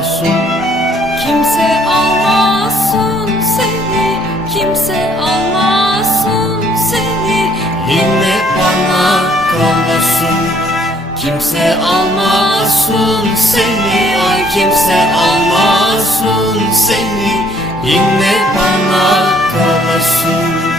almasın Kimse almasın seni Kimse almasın seni. Yine bana kalmasın. Kimse almasın seni Ay kimse almasın seni. Yine bana kalmasın.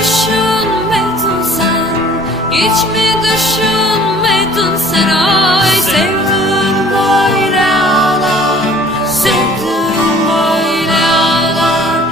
düşünmedin sen Hiç mi düşünmedin sen? Ay Sevdin böyle ağlar Sevdin böyle ağlar.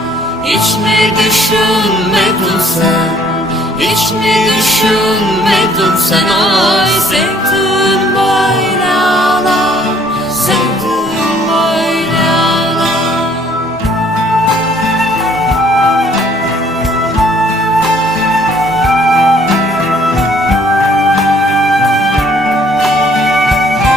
Hiç mi düşünmedin sen Hiç mi düşünmedin sen? Ay Sevdin böyle ağlar.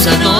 acusador.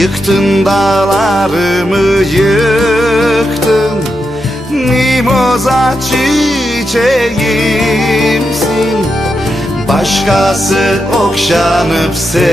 Yıktın dağlarımı yıktın. Mimoza çiçeğimsin. Başkası okşanıp sevilmez.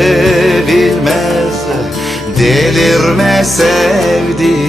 Delirme sevdiceğim.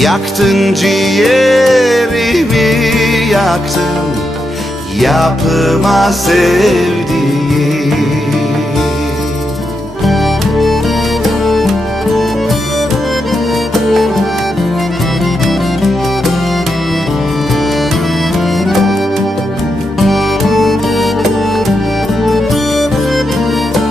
Yaktın ciğerimi yaktın. Yapma sevdiğim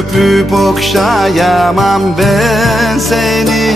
Öpüp okşayamam ben seni.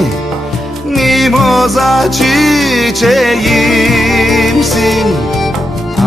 Mimoza çiçeğimsin.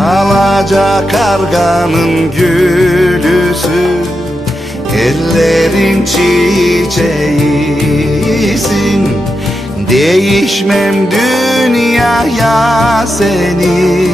Alaca karganın gülüsü. Ellerin çiçeğisin. Değişmem dünyaya seni.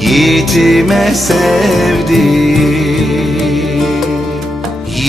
Gitme sevdiğim